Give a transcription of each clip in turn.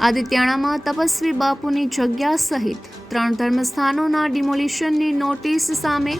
આદિત્યાણામાં તપસ્વી બાપુની જગ્યા સહિત ત્રણ ધર્મસ્થાનોના ડિમોલિશનની નોટિસ સામે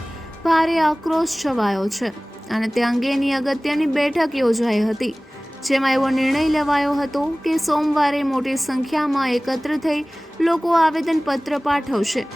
ભારે આક્રોશ છવાયો છે અને તે અંગેની અગત્યની બેઠક યોજાઈ હતી, જેમાં એવો નિર્ણય લેવાયો હતો કે સોમવારે મોટી સંખ્યામાં એકત્ર થઈ લોકો આવેદનપત્ર પાઠવશે.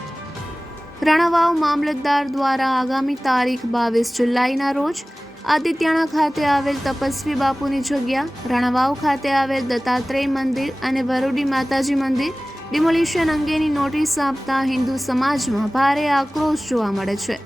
રાણાવાવ મામલતદાર દ્વારા આગામી તારીખ બાવીસ જુલાઈના રોજ આદિત્યાણા ખાતે આવેલ તપસ્વી બાપુની જગ્યા, રણવાવ ખાતે આવેલ દત્તાત્રેય મંદિર અને વરુડી માતાજી મંદિર ડિમોલિશન અંગેની નોટિસ આપતા હિન્દુ સમાજમાં ભારે આક્રોશ જોવા મળે છે.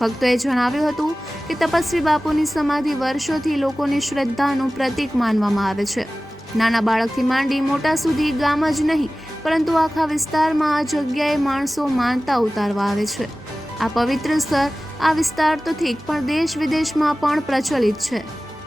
ભક્તોએ જણાવ્યું હતું કે તપસ્વી બાપુની સમાધિ વર્ષોથી લોકોની શ્રદ્ધાનું પ્રતીક માનવામાં આવે છે. નાના બાળકથી માંડી મોટા સુધી ગામ જ નહીં, પરંતુ આખા વિસ્તારમાં આ જગ્યાએ માણસો માનતા ઉતારવા આવે છે. આ પવિત્ર સ્થળ આ વિસ્તાર તો ઠીક, પણ દેશ વિદેશમાં પણ પ્રચલિત છે.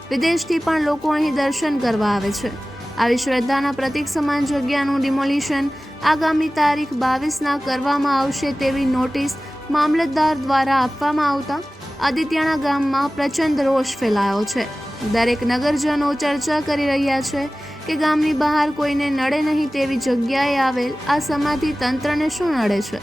વિદેશથી પણ લોકો અહીં દર્શન કરવા આવે છે. આવી શ્રદ્ધાના પ્રતિક સમાન જગ્યાનું ડિમોલિશન આગામી તારીખ બાવીસના કરવામાં આવશે તેવી નોટિસ મામલતદાર દ્વારા આપવામાં આવતા આદિત્યના ગામમાં પ્રચંડ રોષ ફેલાયો છે. દરેક નગરજનો ચર્ચા કરી રહ્યા છે કે ગામની બહાર કોઈને નડે નહીં તેવી જગ્યાએ આવેલ આ સમાધિ તંત્રને શું નડે છે?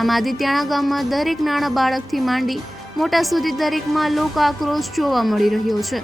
આમ આદિત્યાણા ગામમાં દરેક નાના બાળકથી માંડી મોટા સુધી દરેકમાં લોક આક્રોશ જોવા મળી રહ્યો છે.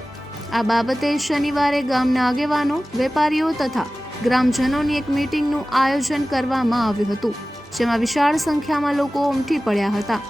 આ બાબતે શનિવારે ગામના આગેવાનો, વેપારીઓ તથા ગ્રામજનોની એક મીટિંગનું આયોજન કરવામાં આવ્યું હતું, જેમાં વિશાળ સંખ્યામાં લોકો ઉમટી પડ્યા હતા.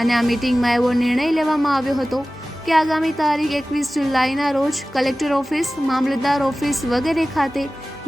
અને આ મીટિંગમાં એવો નિર્ણય લેવામાં આવ્યો હતો કે આગામી તારીખ એકવીસ જુલાઈના રોજ કલેક્ટર ઓફિસ, મામલતદાર ઓફિસ વગેરે ખાતે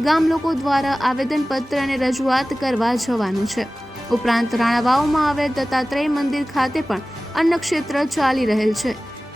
ગામ લોકો દ્વારા આવેદનપત્ર અને રજૂઆત કરવા જવાનું છે. ઉપરાંત રાણાવાવમાં આવેલ દત્તાત્રેય મંદિર ખાતે પણ અન્નક્ષેત્ર ચાલી રહેલ છે.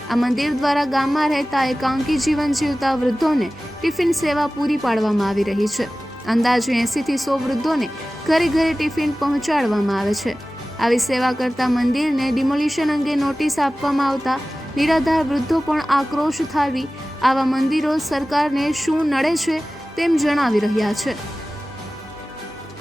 આ મંદિર દ્વારા ગામમાં રહેતા એકાંકી જીવન જીવતા વૃદ્ધોને ટિફિન સેવા પૂરી પાડવામાં આવી રહી છે. અંદાજે એંસીથી સો વૃદ્ધોને ઘરે ઘરે ટિફિન પહોંચાડવામાં આવે છે. આવી સેવા કરતા મંદિરને ડિમોલિશન અંગે નોટિસ આપવામાં આવતા નિરાધાર વૃદ્ધો પણ આક્રોશ થાવી આવા મંદિરો સરકારને શું નડે છે તેમ જણાવી રહ્યા છે.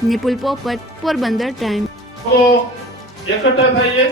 નિપુલ પોપટ, પોરબંદર ટાઈમ. તો એકઠા થઈએ.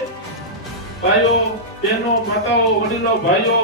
ભાઈઓ, બહેનો, માતાઓ, વડીલો, ભાઈઓ,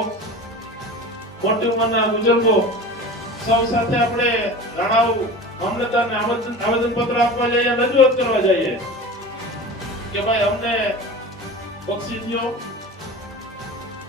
મોટી ઉંમરના બુજુર્ગો, સૌ સાથે આપણે રાણાઓ, મામલતદારને આવેદન પત્ર આપવા જઈએ રજૂઆત કરવા જઈએ કે ભાઈ, અમને બક્ષી દો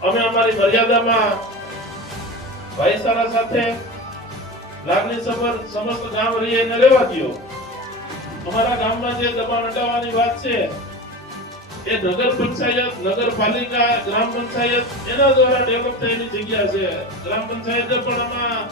અમે અમારી મર્યાદામાં ભાઈચારા સાથે લાગણી સભર સમસ્ત ગામ રહીએ એને રહેવા દ્યો. અમારા ગામમાં જે દબાણ હટાવવાની વાત છે, એ નગર પંચાયત, નગરપાલિકા, ગ્રામ પંચાયત, એના દ્વારા ડેવલપ થયેલી જગ્યા છે. ગ્રામ પંચાયત પણ આમાં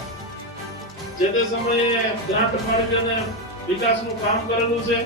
જે તે સમયે ગ્રાન્ટ ફાળવીને વિકાસનું કામ કરેલું છે.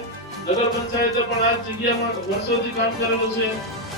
નગર પંચાયતે પણ આ જગ્યામાં વર્ષોથી કામ કરેલું છે.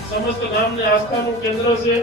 સમસ્ત ગામને આસ્થાનું કેન્દ્ર છે.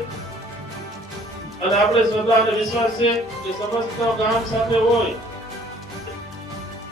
અને આપણે શ્રદ્ધા અને વિશ્વાસ છે કે સમસ્ત ગામ સાથે હોય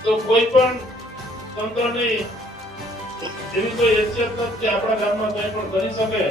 તો કોઈ પણ તંત્રની એવી કોઈ હેસિયત નથી આપણા ગામમાં કંઈ પણ કરી શકે.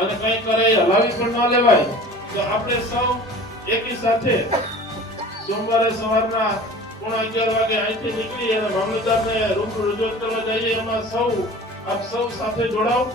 અને કંઈ કરે હલાવી પણ ન લેવાય. તો આપણે સૌ એકી સાથે સોમવારે સવારના પોણા અગિયાર વાગે અહીંથી નીકળી અને મામલતદારને રૂબરૂ રજૂઆત કરવા જઈએ. એમાં સૌ, આપ સૌ સાથે જોડાવ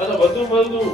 અને વધુ વધુ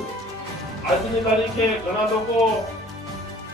આજની તારીખે ઘણા લોકો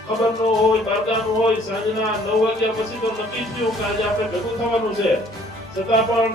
ખબર ન હોય બારગામ હોય. સાંજના નવ વાગ્યા પછી તો નક્કી થયું કે આજે આપણે ભેગું થવાનું છે. છતાં પણ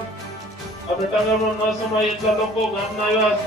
આપણે ટાંગાનો ન સમાય એટલા લોકો ગામના આવ્યા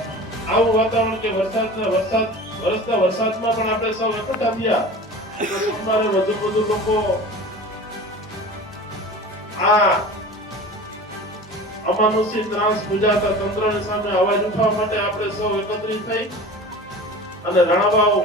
આવું વાતાવરણ કે વરસાદના વરસાદ, વરસતા વરસાદમાં પણ આપણે સૌ એકઠા થયા. અમારે વધુ વધુ લોકો આ અમાનુષી ત્રાસ પૂજાતા તંત્રની સામે અવાજ ઉઠાવવા માટે આપણે સૌ એકત્રિત થઈ અને રાણાવાવ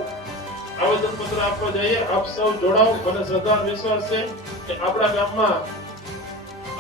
આવેદન પત્ર આપવા જઈએ. આપ સૌ જોડાવ મને શ્રદ્ધા વિશ્વાસ છે કે આપણા ગામમાં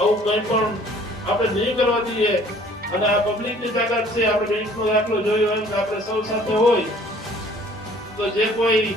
આવું કંઈ પણ આપણે નહીં કરવા દઈએ. અને આ પબ્લિકની તાકાત છે, આપણે બેંક નો દાખલો જોયો હોય તો આપણે સૌ સાથે હોય. તો જે કોઈ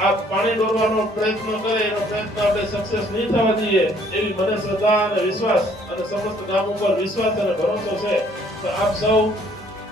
આ પાણી દોરવાનો પ્રયત્ન કરે, એનો પ્રયત્ન આપણે સક્સેસ નહીં થવા દઈએ, એવી મને શ્રદ્ધા અને વિશ્વાસ અને સમસ્ત ગામ ઉપર વિશ્વાસ અને ભરોસો છે. તો આપ સૌ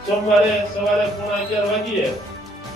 સોમવારે સવારે પોણા અગિયાર વાગ્યે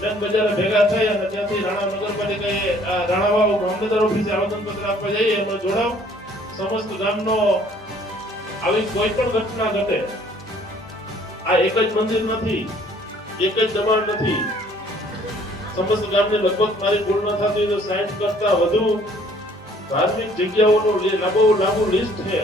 મેન બજારે ભેગા થઈ અને ત્યાંથી રાણા નગરપાલિકાએ રાણાવાવ મામલતદાર ઓફિસે આવેદનપત્ર આપવા જઈએ, એમાં જોડાવ. સમસ્ત ગામનો આવી કોઈ પણ ઘટના ઘટે, આ એક જ મંદિર નથી, એક જ દબાણ નથી. સમસ્ત ગામને લગભગ મારી ભૂલ ન થતી તો 60 કરતા વધુ ધાર્મિક જગ્યાઓનો લાંબો, લાંબુ લિસ્ટ છે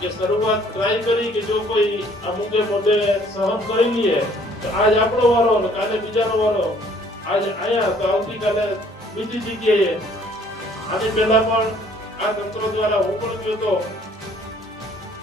કે શરૂઆત ટ્રાય કરી કે જો કોઈ અમુકે મોઢે સહન કરી લઈએ આજ આપણો વારો કાલે બીજાનો વારો. આજ અહીંયા તો આવતીકાલે બીજી જગ્યાએ. આની પહેલા પણ આ તંત્ર દ્વારા હું પણ ગયો તો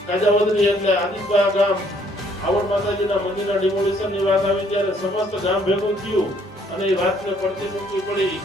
કાજાવદરી એટલે આદિપા ગામ. આવડ માતાજીના મંદિરના demolition ની વાત આવી ત્યારે સમસ્ત ગામ ભેગું થયું અને એ વાતને પડતી મૂકવી પડી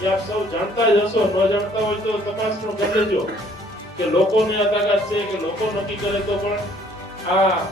કે આપ સૌ જાણતા જ હશો, ન જાણતા હોય તો તપાસનો કરી લેજો કે લોકોની આ છે કે લોકો નક્કી કરે તો પણ આ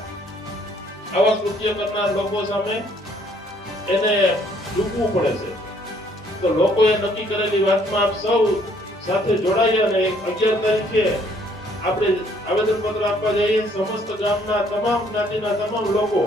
આવા કૃત્ય કરનાર લોકો સામે એને ઝૂકવું પડે છે. તો લોકોએ નક્કી કરેલી વાતમાં આપ સૌ સાથે જોડાઈ અને અગિયાર તારીખે આપણે આવેદનપત્ર આપવા જઈએ. સમસ્ત ગામના તમામ જ્ઞાતિના તમામ લોકો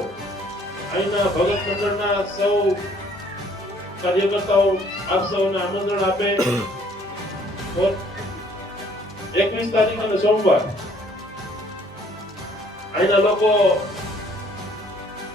અહીંના ભગત મંડળના સૌ કાર્યકર્તાઓ આપ સૌને આમંત્રણ આપે. એકવીસ તારીખ અને સોમવાર. અહીંના લોકો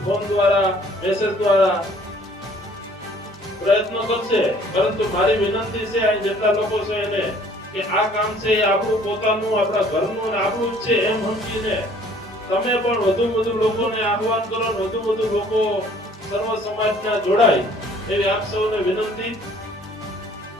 ફોન દ્વારા મેસેજ દ્વારા પ્રયત્નો કરશે. પરંતુ મારી વિનંતી છે, અહીં જેટલા લોકો છે એને, કે આ કામ છે એ આપણું પોતાનું, આપણા ઘરનું અને આપણું છે એમ સમજીને તમે પણ વધુ વધુ લોકોને આહવાન કરો વધુ વધુ લોકો સર્વ સમાજના જોડાય એવી આપ સૌને વિનંતી.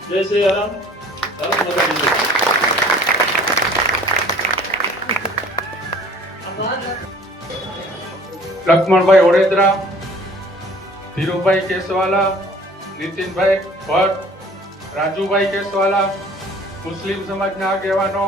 જય શ્રી રામ જય. લક્ષ્મણભાઈ ઓડેદરા, ધીરુભાઈ કેસવાલા, નીતિનભાઈ ભટ્ટ, રાજુભાઈ કેસવાલા, મુસ્લિમ સમાજના આગેવાનો,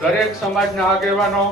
દરેક સમાજના આગેવાનો.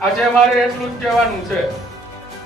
આજે મારે એટલું જ કહેવાનું છે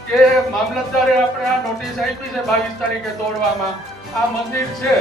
કે મામલતદારે આપણે આ નોટિસ આપી છે બાવીસ તારીખે તોડવામાં. આ મંદિર છે.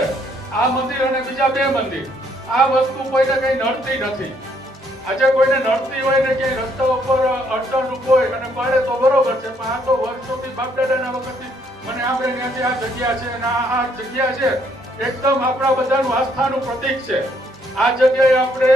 આ મંદિર અને બીજા બે મંદિર. આ વસ્તુ કોઈને કઈ નડતી નથી. આજે કોઈને નડતી હોય ને ક્યાંય રસ્તા ઉપર અડચણ હોય અને પડે તો બરોબર છે, પણ આ તો વર્ષોથી બાપદાદાના વખતથી મને આપણે ત્યાંથી આ જગ્યા છે અને આ જગ્યા છે એકદમ આપણા બધાનું આસ્થાનું પ્રતીક છે. આ જગ્યાએ આપણે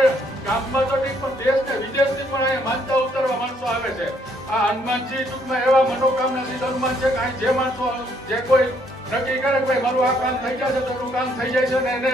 ગામમાં તો નહીં, પણ દેશ ને વિદેશથી પણ અહીંયા માનતા ઉતરવા માણસો આવે છે. આ હનુમાનજી ટૂંકમાં એવા મનોકામના સિદ્ધ હનુમાન છે કે અહીં જે માણસો જે કોઈ નક્કી કરે કે ભાઈ મારું આ કામ થઈ જાય છે તો એનું કામ થઈ જાય છે ને એને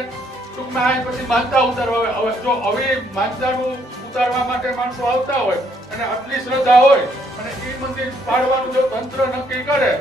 ટૂંકમાં આ પછી માનતા ઉતારવા આવે. જો આવી માનતાનું ઉતારવા માટે માણસો આવતા હોય અને આટલી શ્રદ્ધા હોય અને એ મંદિર પાડવાનું જો તંત્ર નક્કી કરે,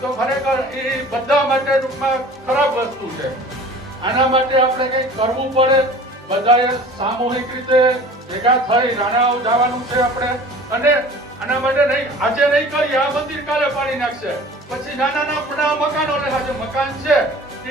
તો ખરેખર એ બધા માટે ટૂંકમાં ખરાબ વસ્તુ છે. આના માટે આપણે કંઈક કરવું પડે? બધાએ સામૂહિક રીતે ભેગા થઈ રાણાઓ જવાનું છે આપણે. અને આના માટે નહીં, આજે નહીં કરીએ, આ મંદિર કાલે પાડી નાખશે. પછી નાના નાના મકાનો છે મકાન છે.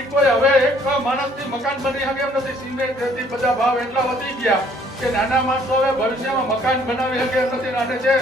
કોઈ હવે એક માણસથી મકાન બની શકે એમ નથી. સિમેન્ટ રેતી બધા ભાવ એટલા વધી ગયા કે નાના માણસો હવે ભવિષ્યમાં મકાન બનાવી શકે એમ નથી. અને જે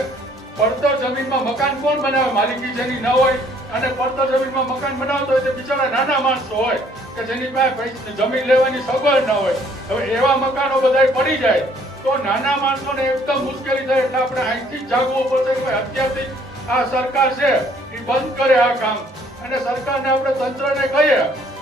પડતર જમીનમાં મકાન કોણ બનાવે? માલિકી જેની ન હોય અને પડતર જમીનમાં મકાન બનાવતો હોય તે બિચારા નાના માણસો હોય કે જેની પાસે જમીન લેવાની સગવડ ન હોય. હવે એવા મકાનો બધાય પડી જાય તો નાના માણસોને એકદમ મુશ્કેલી થાય. એટલે આપણે અહીંથી જાગવું પડશે કે અત્યારથી આ સરકાર છે, એ બંધ કરે આ કામ. અને સરકારને આપણે તંત્રને કહીએ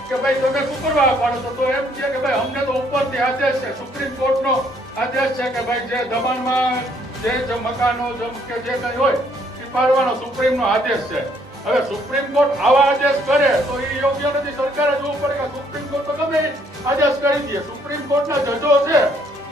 કે ભાઈ તમે શું કરવા પાડો છો? તો એમ કે ભાઈ અમને તો ઉપરથી આદેશ છે, સુપ્રીમ કોર્ટનો આદેશ છે કે ભાઈ જે દબાણમાં જે જે મકાનો કે જે કંઈ હોય, એ પાડવાનો સુપ્રીમનો આદેશ છે. હવે સુપ્રીમ કોર્ટ આવા આદેશ કરે તો એ યોગ્ય નથી. સરકારે જોવું પડે કે સુપ્રીમ કોર્ટ તો ગમે આદેશ કરી દે. સુપ્રીમ કોર્ટના જજો છે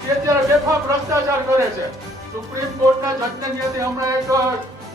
તે અત્યારે બેફામ ભ્રષ્ટાચાર કરે છે. સુપ્રીમ કોર્ટના જજને ત્યાંથી હમણાં એક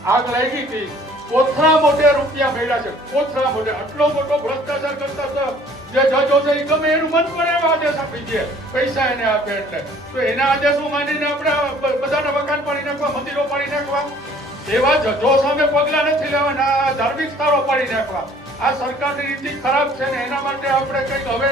આગ લાગી હતી. કોથળા મોટે રૂપિયા મળ્યા છે. કોથળા મોટે આટલો મોટો ભ્રષ્ટાચાર કરતા જે જજો છે એ ગમે એનું મન પડે એવા આદેશ આપી દે. પૈસા એને આપે એટલે. તો એના આદેશો માનીને આપણે બધાના મકાન પાડી નાખવા, મંદિરો પાડી નાખવા. એવા જજો સામે પગલા નથી લેવાના ધાર્મિક સ્થળો પાડી નાખવા. આ સરકારની નીતિ ખરાબ છે ને એના માટે આપણે કંઈક હવે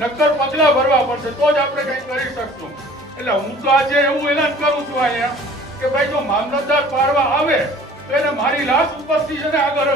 નક્કર પગલા ભરવા પડશે. તો જ આપણે કંઈક કરી શકશું. એટલે હું તો આજે એવું એલાન કરું છું અહીંયા કે ભાઈ જો મામલતદાર પાડવા આવે તો એને મારી લાશ ઉપરથી છે ને આગળ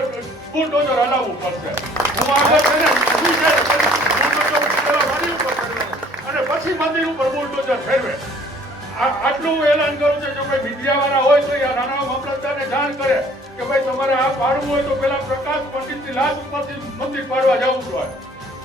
બુલડોઝર હલાવવું પડશે. હું આગળ છે ને અને પછી મંદિર ઉપર બુલડોઝર ફેરવે. આટલું એલાન કરું છું, જો કોઈ મીડિયાવાળા હોય તો આ નાના મામલતદારને જાણ કરે કે ભાઈ તમારે આ પાડવું હોય તો પેલા પ્રકાશ પંડિતની લાશ ઉપરથી મંદિર પાડવા જવું જોઈએ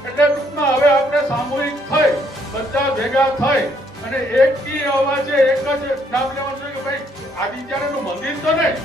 એટલે ટૂંકમાં હવે આપણે સામૂહિક થઈ, બધા ભેગા થઈ અને એક અવાજે એક જ નામ લેવાનું છે કે ભાઈ આદિત્યનું મંદિર તો નહીં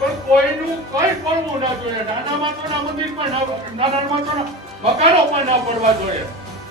પણ કોઈનું કઈ પડવું ના જોઈએ. નાના માણસોના મંદિર પણ ના નાના માણસોના મકાનો પણ ના પડવા જોઈએ.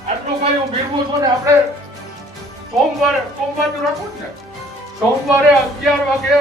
આટલું કઈ હું ભીરવું છું ને આપણે સોમવારે સોમવાર તો રાખું ને સોમવારે અગિયાર વાગે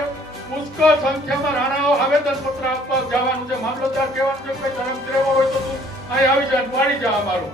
પુષ્કળ સંખ્યામાં રાણાઓ આવેદન પત્ર આપવા જવાનું છે. મામલતદાર કહેવાનું છે કે ધરમ ત્રેવો હોય તો તું અહીં આવી જા ને પાડી જા અમારું.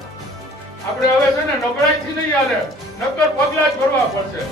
આપણે હવે છે ને નબળાઈથી નહીં હાલે નક્કર પગલા ભરવા પડશે.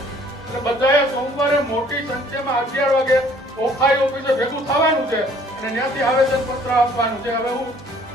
એટલે બધાએ સોમવારે મોટી સંખ્યામાં અગિયાર વાગે ઓખાઈ ઓફિસે ભેગું થવાનું છે અને ત્યાંથી આવેદન પત્ર આપવાનું છે. હવે હું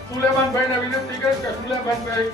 સુલેમાનભાઈને વિનંતી કરીશ કે સુલેમાનભાઈ